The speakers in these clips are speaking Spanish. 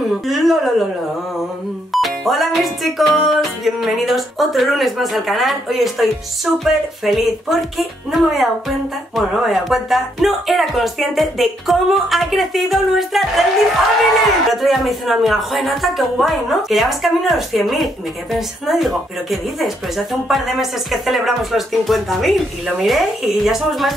Mm, lo, lo, lo, lo. Hola mis chicos, bienvenidos otro lunes más al canal. Hoy estoy súper feliz porque no me había dado cuenta, bueno no me había dado cuenta No era consciente de cómo ha crecido nuestra Trendy Family. El otro día me dice una amiga, joder Nata, qué guay, ¿no? Que ya vas camino a los 100.000 Y me quedé pensando digo, ¿pero qué dices? Pues hace un par de meses que celebramos los 50.000 Y lo miré y ya somos más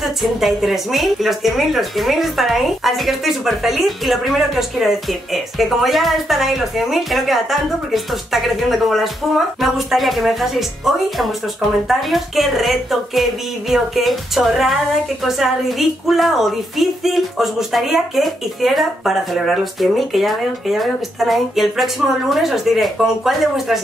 de 83.000 Y los 100.000, los 100.000 están ahí. Así que estoy súper feliz. Y lo primero que os quiero decir es Que como ya están ahí los 100.000, que no queda tanto porque esto está creciendo como la espuma, me gustaría que me dejaseis hoy en vuestros comentarios qué reto, qué vídeo, qué chorrada, qué cosa ridícula o difícil os gustaría que hiciera para celebrar los 100.000, que ya veo, que ya veo que están ahí. Y el próximo lunes os diré con cuál de vuestras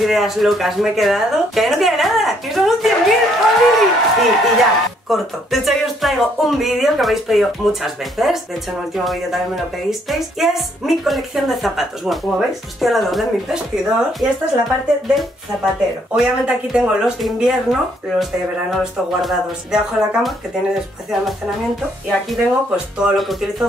ideas locas me he quedado, que no queda nada, que somos 100.000 family. Y, y ya, corto. De hecho, yo os traigo un vídeo que habéis pedido muchas veces. De hecho, en el último vídeo también me lo pedisteis. Y es mi colección de zapatos. Bueno, como veis, estoy al lado de mi vestidor. Y esta es la parte del zapatero. Obviamente aquí tengo los de invierno, los de verano tengo guardados debajo de la cama, que tiene espacio de almacenamiento. Y aquí tengo pues todo lo que utilizo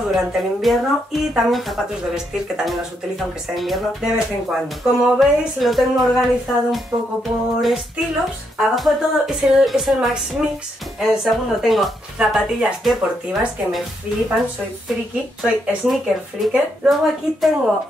durante el invierno y también zapatos de vestir, que también los utilizo aunque sea invierno, de vez en cuando. Como veis, lo tengo organizado un poco por estilos. Abajo de todo es el, es el Max Mix. En el segundo tengo zapatillas deportivas que me flipan, soy friki, soy sneaker freaker. Luego aquí tengo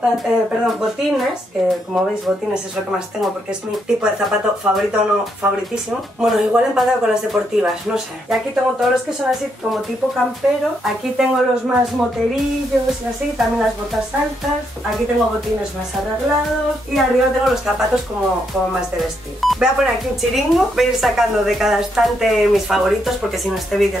eh, perdón, botines, que como veis botines es lo que más tengo porque es mi tipo de zapato favorito o no favoritísimo. Bueno, igual empatado con las deportivas, no sé. Y aquí tengo todos los que son así como tipo campero. Aquí tengo los más moterillos y así, también las botas altas. Aquí tengo botines más arreglados y arriba tengo los zapatos como, como más de vestir. Voy a poner aquí un chiringo, voy a ir sacando de cada estante mis favoritos porque si no este vídeo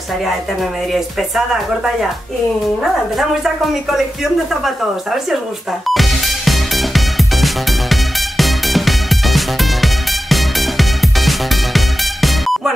sería eterno y me diríais pesada, corta ya. Y nada, empezamos ya con mi colección de zapatos, a ver si os gusta.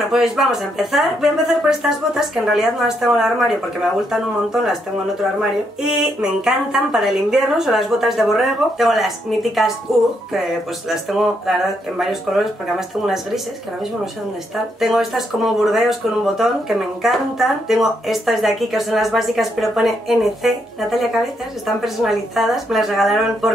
Bueno, pues vamos a empezar. Voy a empezar por estas botas que en realidad no las tengo en el armario porque me abultan un montón, las tengo en otro armario. Y me encantan para el invierno, son las botas de borrego. Tengo las míticas U, que pues las tengo, la verdad, en varios colores porque además tengo unas grises que ahora mismo no sé dónde están. Tengo estas como burdeos con un botón que me encantan. Tengo estas de aquí que son las básicas pero pone NC, Natalia Cabezas, están personalizadas. Me las regalaron por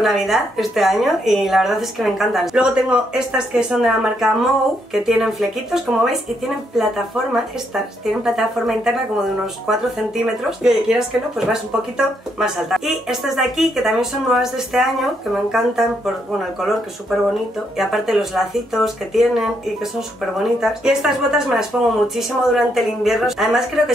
Navidad este año y la verdad es que me encantan. Luego tengo estas que son de la marca Mou, que tienen flequitos como veis tienen plataforma, estas, tienen plataforma interna como de unos 4 centímetros y quieras que no, pues vas un poquito más alta. Y estas de aquí, que también son nuevas de este año, que me encantan por, bueno, el color que es súper bonito y aparte los lacitos que tienen y que son súper bonitas. Y estas botas me las pongo muchísimo durante el invierno. Además creo que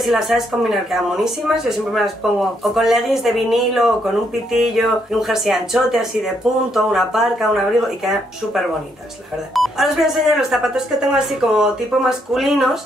si las sabes combinar quedan monísimas, yo siempre me las pongo o con leggings de vinilo o con un pitillo y un jersey anchote así de punto, una parca, un abrigo y quedan súper bonitas, la verdad. Ahora os voy a enseñar los zapatos que tengo así como tipo más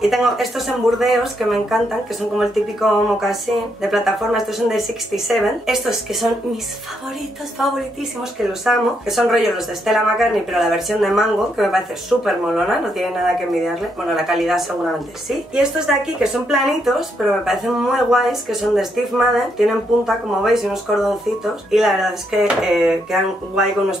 y tengo estos en burdeos que me encantan, que son como el típico mocasín de plataforma, estos son de 67. Estos que son mis favoritos, favoritísimos, que los amo, que son rollos los de Stella McCartney, pero la versión de mango, que me parece súper molona, no tiene nada que envidiarle. Bueno, la calidad seguramente sí. Y estos de aquí, que son planitos, pero me parecen muy guays, que son de Steve Madden, tienen punta, como veis, y unos cordoncitos, y la verdad es que eh, quedan guay con unos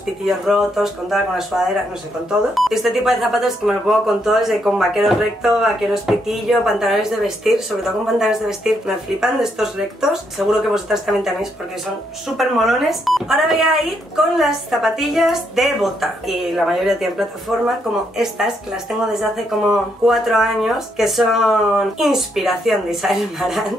pitillos rotos, con toda, con la sudadera, no sé, con todo. Y este tipo de zapatos que me lo pongo con todos, con vaqueros recto, vaqueros pitillo, pantalones de vestir, sobre todo con pantalones de vestir, me flipan de estos rectos. Seguro que vosotras también tenéis porque son súper molones. Ahora voy a ir con las zapatillas de bota y la mayoría tienen plataforma como estas, que las tengo desde hace como 4 años, que son inspiración de Isabel Marán.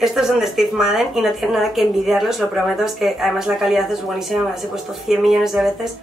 Estos son de Steve Madden y no tienen nada que envidiarlos, lo prometo, es que además la calidad es buenísima, me las he puesto 100 millones de veces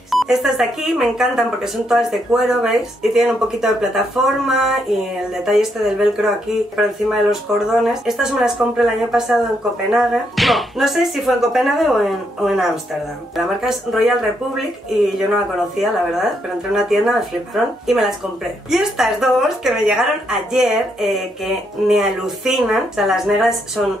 estas de aquí me encantan porque son todas de cuero, ¿veis? Y tienen un poquito de plataforma y el detalle este del velcro aquí por encima de los cordones. Estas me las compré el año pasado en Copenhague. No, no sé si fue en Copenhague o en Ámsterdam. la marca es Royal Republic y yo no la conocía, la verdad, pero entré en una tienda, me fliparon y me las compré. Y estas dos que me llegaron ayer, eh, que me alucinan. O sea, las negras son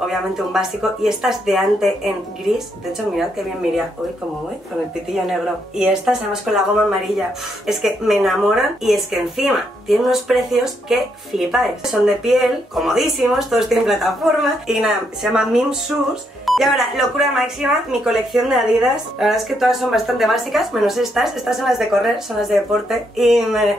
obviamente un básico y estas de ante en gris. De hecho, mirad qué bien mira hoy como voy con el pitillo negro. Y estas, además con la goma amarilla. es que me enamoran y es que encima tienen unos precios que flipáis. Son de piel, comodísimos, todos tienen plataforma y nada, se llama Mim Shoes y ahora, locura máxima, mi colección de Adidas. La verdad es que todas son bastante básicas, menos estas. Estas son las de correr, son las de deporte. Y me,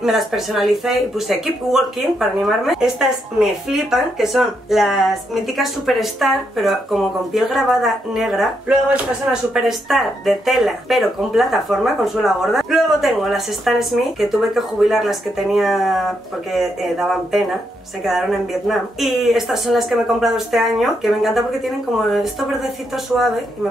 las personalicé y puse Keep Walking para animarme. Estas me flipan, que son las míticas Superstar, pero como con piel grabada negra. Luego estas son las Superstar de tela, pero con plataforma, con suela gorda. Luego tengo las Stan Smith, que tuve que jubilar las que tenía porque eh, daban pena. Se quedaron en Vietnam. Y estas son las que me he comprado este año, que me encanta porque tienen como esto verde suave y me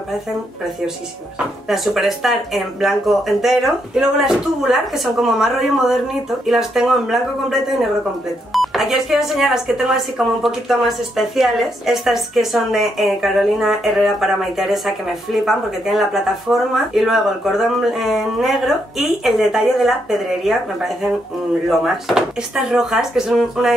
parecen preciosísimas. Las Superstar en blanco entero y luego las Tubular que son como más rollo modernito y las tengo en blanco completo y negro completo. Aquí os quiero enseñar las que tengo así como un poquito más especiales. Estas que son de eh, Carolina Herrera para Maite Teresa que me flipan porque tienen la plataforma y luego el cordón eh, negro y el detalle de la pedrería me parecen mm, lo más. Estas rojas que son una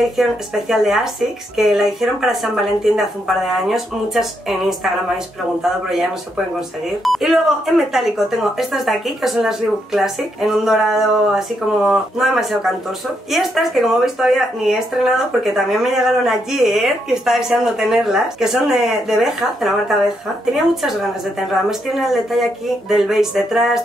edición especial de ASICS que la hicieron para San Valentín de hace un par de años. Muchas en Instagram me habéis preguntado pero ya no se pueden conseguir. Y luego en metálico tengo estas de aquí que son las Reebok Classic en un dorado así como no demasiado cantoso. Y estas que como veis todavía ni es estrenado porque también me llegaron ayer y estaba deseando tenerlas, que son de, de Beja, de la marca Beja. Tenía muchas ganas de tenerlas, además tiene el detalle aquí del beige detrás,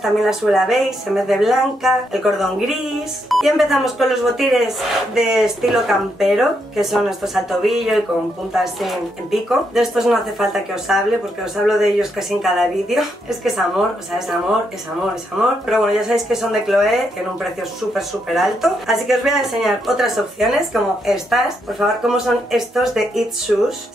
también la suela beige en vez de blanca, el cordón gris. Y empezamos con los botines de estilo campero, que son estos al tobillo y con puntas en, en pico. De estos no hace falta que os hable porque os hablo de ellos casi en cada vídeo. Es que es amor, o sea, es amor, es amor, es amor. Pero bueno, ya sabéis que son de Chloe, en un precio súper, súper alto. Así que os voy a enseñar otras opciones como estas. Por favor, ¿cómo son estos de It Shoes? O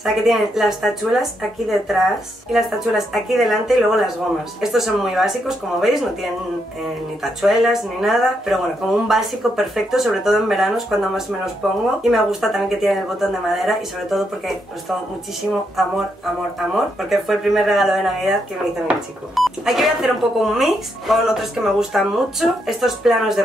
sea, que tienen las tachuelas aquí detrás y las tachuelas aquí delante y luego las gomas. Estos son muy básicos, como veis, no tienen eh, ni tachuelas ni nada. Pero bueno, como un básico perfecto, sobre todo en veranos cuando más me los pongo. Y me gusta también que tienen el botón de madera y sobre todo porque os tengo muchísimo amor, amor, amor. Porque fue el primer regalo de Navidad que me hizo mi chico. Aquí voy a hacer un poco un mix con otros que me gustan mucho. Estos planos de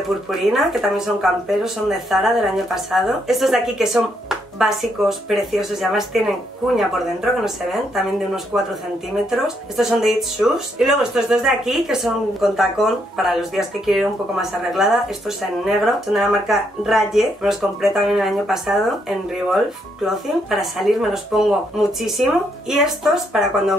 purpurina, que también son camperos, son de Zara del año pasado. Estos de aquí que son básicos preciosos y además tienen cuña por dentro que no se ven, también de unos 4 centímetros. Estos son de It Shoes. Y luego estos dos de aquí que son con tacón para los días que quiero ir un poco más arreglada. Estos en negro, son de la marca Raye. Me los compré también el año pasado en Revolve Clothing. Para salir me los pongo muchísimo. Y estos para cuando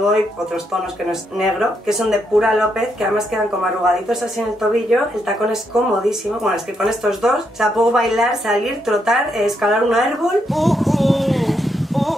voy, otros tonos que no es negro, que son de Pura López, que además quedan como arrugaditos así en el tobillo. El tacón es comodísimo. Bueno, es que con estos dos, o sea, puedo bailar, salir, trotar, escalar un árbol. oh, oh, oh.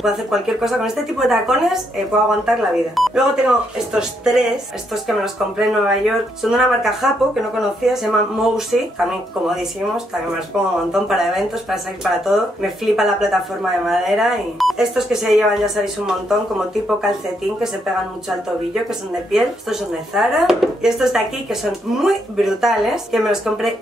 Puedo hacer cualquier cosa con este tipo de tacones, eh, puedo aguantar la vida. Luego tengo estos tres, estos que me los compré en Nueva York. Son de una marca Japo que no conocía, se llaman Mousy, también comodísimos, también me los pongo un montón para eventos, para salir para todo. Me flipa la plataforma de madera y estos que se llevan ya sabéis un montón, como tipo calcetín que se pegan mucho al tobillo, que son de piel. Estos son de Zara. Y estos de aquí que son muy brutales, que me los compré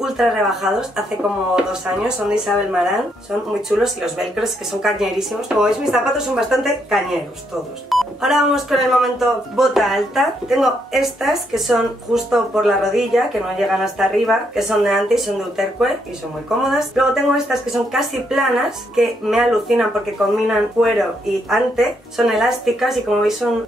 ultra rebajados hace como dos años, son de Isabel Marán. Son muy chulos y los velcros que son cañerísimos. Como mis zapatos son bastante cañeros todos. Ahora vamos con el momento bota alta. Tengo estas que son justo por la rodilla, que no llegan hasta arriba, que son de Ante y son de Uterque y son muy cómodas. Luego tengo estas que son casi planas, que me alucinan porque combinan cuero y ante. Son elásticas y como veis son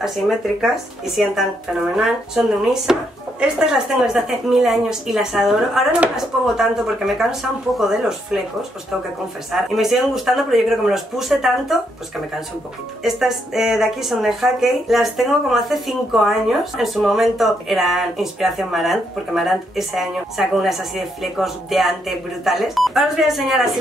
asimétricas y sientan fenomenal. Son de Unisa estas las tengo desde hace mil años y las adoro. Ahora no me las pongo tanto porque me cansa un poco de los flecos, os tengo que confesar. Y me siguen gustando, pero yo creo que me los puse tanto, pues que me canso un poquito. Estas eh, de aquí son de Hackey. Las tengo como hace 5 años. En su momento eran inspiración Marant, porque Marant ese año sacó unas así de flecos de ante brutales. Ahora os voy a enseñar así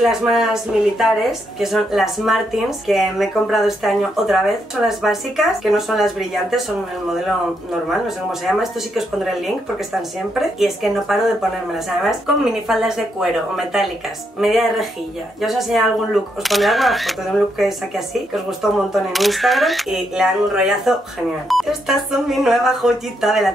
las más militares, que son las Martins, que me he comprado este año otra vez. Son las básicas, que no son las brillantes, son el modelo normal, no sé cómo se llama. Esto sí que os pondré el link porque están siempre y es que no paro de ponérmelas. Además con minifaldas de cuero o metálicas media de rejilla. Yo os enseñaré algún look. Os pondré alguna foto de un look que saqué así que os gustó un montón en Instagram y le dan un rollazo genial. Estas son mi nueva joyita de la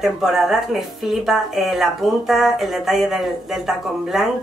temporada. Me flipa eh, la punta el detalle del, del tacón blanco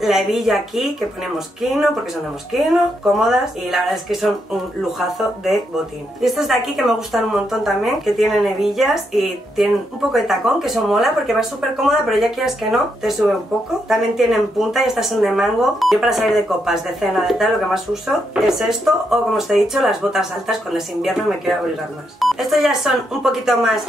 la hebilla aquí que pone mosquino porque son de mosquino cómodas y la verdad es que son un lujazo de botín. Y estos de aquí que me gustan un montón también que tienen hebillas y tienen un poco de tacón que son mola porque va súper cómoda, pero ya quieras que no, te sube un poco. También tienen punta y estas son de mango. Yo para salir de copas, de cena, de tal, lo que más uso es esto o como os he dicho, las botas altas cuando es invierno y me quiero abrigar más. Estos ya son un poquito más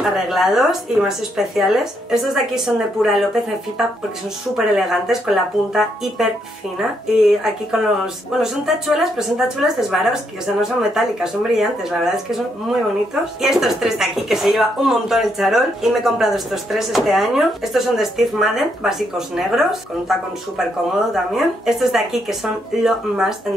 arreglados y más especiales. Estos de aquí son de pura López me flipa porque son súper elegantes con la punta hiper fina. Y aquí con los... Bueno, son tachuelas, pero son tachuelas de Swarovski, o sea, no son metálicas, son brillantes. La verdad es que son muy bonitos. Y estos tres de aquí, que se lleva un montón el charol. Y me he comprado estos tres este año. Estos son de Steve Madden, básicos negros, con un tacón súper cómodo también. Estos de aquí, que son lo más en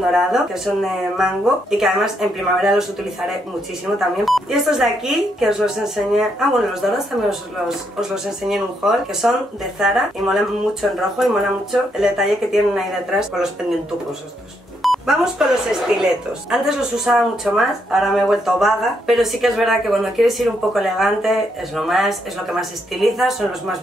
dorado, que son de mango y que además en primavera los utilizaré muchísimo también. Y estos de aquí, que os los enseñé... Ah, bueno, los dorados también os los, os enseñé en un haul, que son de Zara y molan mucho en rojo y mola mucho el detalle que tienen ahí detrás con los pendentucos estos. Vamos con los estiletos. Antes los usaba mucho más, ahora me he vuelto vaga, pero sí que es verdad que cuando quieres ir un poco elegante es lo más, es lo que más estiliza, son los más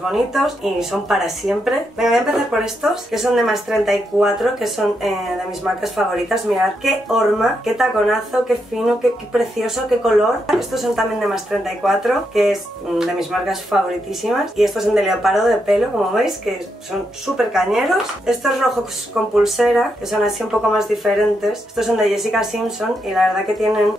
bonitos y son para siempre. Venga, voy a empezar por estos, que son de más 34, que son eh, de mis marcas favoritas. Mirad qué horma, qué taconazo, qué fino, qué, qué, precioso, qué color. Estos son también de más 34, que es mm, de mis marcas favoritísimas. Y estos son de leopardo de pelo, como veis, que son súper cañeros. Estos rojos con pulsera, que son así un poco más diferentes estos son de Jessica Simpson y la verdad que tienen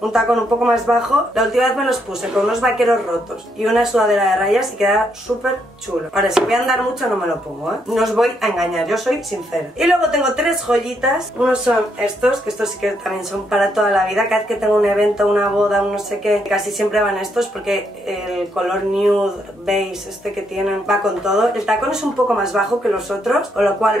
un tacón un poco más bajo. La última vez me los puse con unos vaqueros rotos y una sudadera de rayas y queda súper chulo. Ahora, si voy a andar mucho no me lo pongo, ¿eh? No os voy a engañar, yo soy sincera. Y luego tengo tres joyitas. Unos son estos, que estos sí que también son para toda la vida. Cada vez que tengo un evento, una boda, un no sé qué, casi siempre van estos porque el color nude, beige, este que tienen, va con todo. El tacón es un poco más bajo que los otros, con lo cual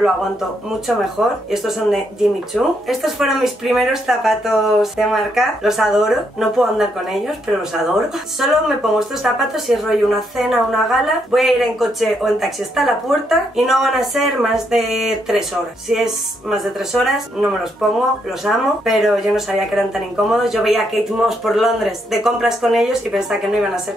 lo aguanto mucho mejor. Y estos son de Jimmy Choo. Estos fueron mis primeros zapatos de marca. Los adoro. No puedo andar con ellos, pero los adoro. Solo me pongo estos zapatos si es rollo una cena una gala. Voy a ir en coche o en taxi hasta la puerta y no van a ser más de 3 horas. Si es más de 3 horas, no me los pongo, los amo, pero yo no sabía que eran tan incómodos. Yo veía a Kate Moss por Londres de compras con ellos y pensaba que no iban a ser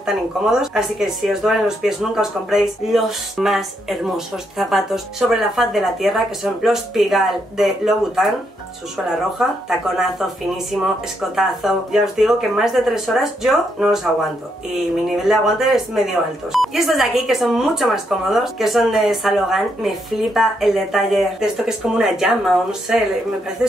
tan incómodos. Así que si os duelen los pies, nunca os compréis los más hermosos zapatos sobre la faz de la tierra, que son los Pigal de Louboutin su suela roja, taconazo finísimo, escotazo. Ya os digo que más de 3 horas yo no los aguanto y mi nivel de aguante es medio alto. Y estos de aquí que son mucho más cómodos, que son de Salogan, me flipa el detalle de esto que es como una llama o no sé, me parece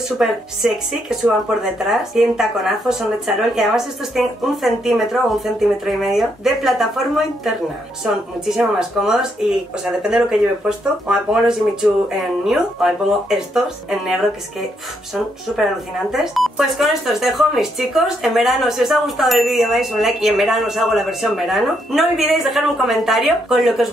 súper sexy que suban por detrás. Tienen taconazos, son de charol y además estos tienen un centímetro o un centímetro y medio de plataforma interna. Son muchísimo más cómodos y, o sea, depende de lo que yo he puesto, o me pongo los Jimmy Choo en nude o me pongo estos en negro que es que son súper alucinantes. Pues con esto os dejo, mis chicos. En verano, si os ha gustado el vídeo, dais un like y en verano os hago la versión verano. No olvidéis dejar un comentario con lo que os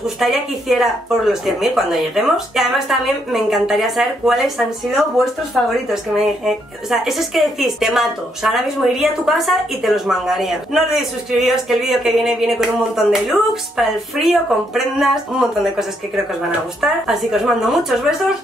gustaría que hiciera por los 100.000 cuando lleguemos. Y además también me encantaría saber cuáles han sido vuestros favoritos. Que me dije, o sea, eso es que decís, te mato. O sea, ahora mismo iría a tu casa y te los mangaría. No olvidéis suscribiros que el vídeo que viene viene con un montón de looks para el frío, con prendas, un montón de cosas que creo que os van a gustar. Así que os mando muchos besos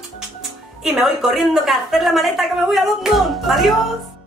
y me voy corriendo que hacer la maleta que me voy a London. ¡Adiós!